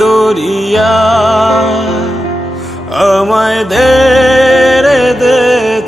দরিয়া আমায় দে রে দে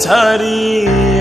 ছাড়িয়া।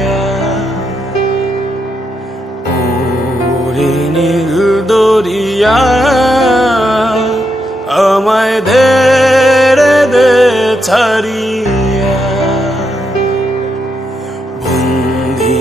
আমায় দে ছাড়িয়া। বন্দি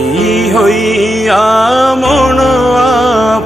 হইয়া মনোয়া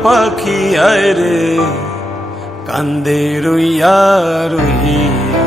পাখি আয় রে, কান্দে রইয়া রইয়া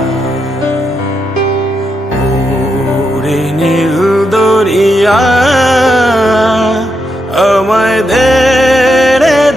ওরে নীল দরিয়া, আমায় দে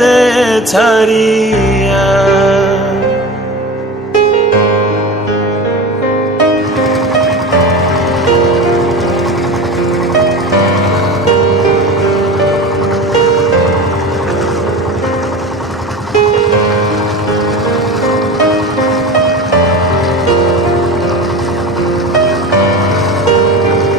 দে ছাড়িয়া।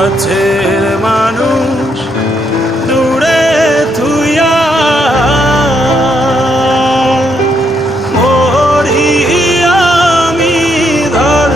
কাছের মানুষ দূরে থুইয়া মরি আমি ধর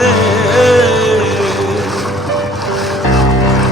রে।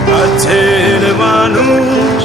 কাছের মানুষ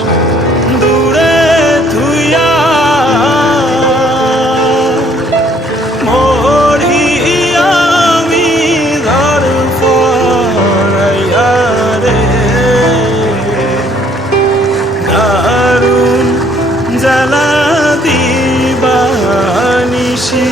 দিবানিসি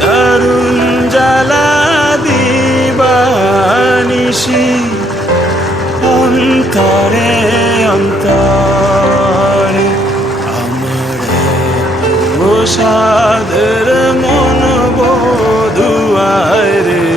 দারুণ জ্বালা দিবানিসি অন্তরে অন্তরে আমার সাদের মন বধুয়ায় রে।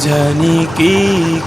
জানি কি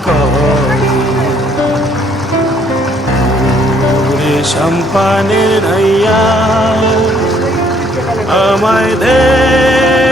করে? সম্পানের নাইয়া আমায় দে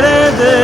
রে দে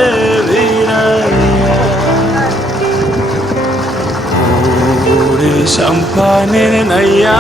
সম্পানের নাইয়া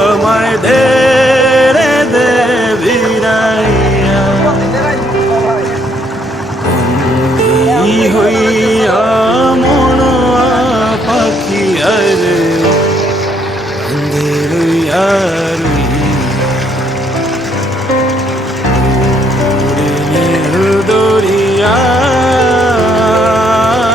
আমায় দে রে দে ভিড়াইয়া বন্দি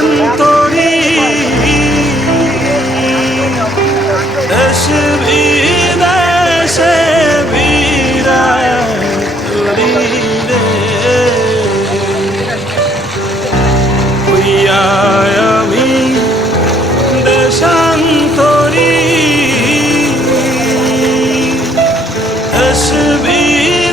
দেশান্তরী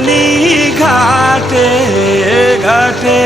ফেলি ঘাটে ঘাটে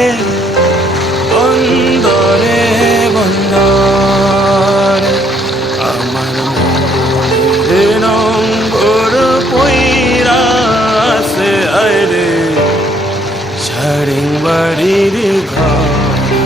বন্দরে বন্দরে আমার মনে নম্বর পইরাছে আরে সারিং বাড়ির ঘরে।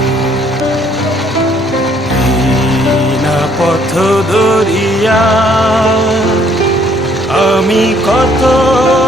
পথ দরিয়া আমি না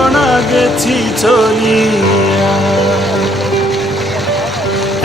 গেছি চলিয়া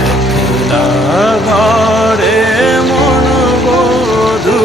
একলা ঘরে মন বধু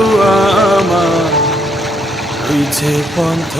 আমার হইছে পন্থ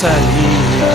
চালিয়া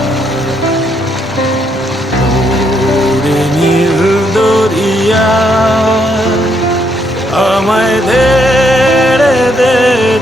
নীল দরিয়া আমায় দে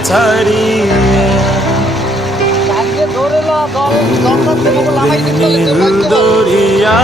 ছাড়িয়া নির্দরিয়া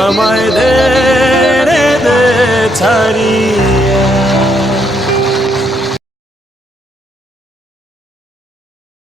আমায় দে রে দে ছাড়ি।